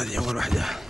هذه أول واحدة.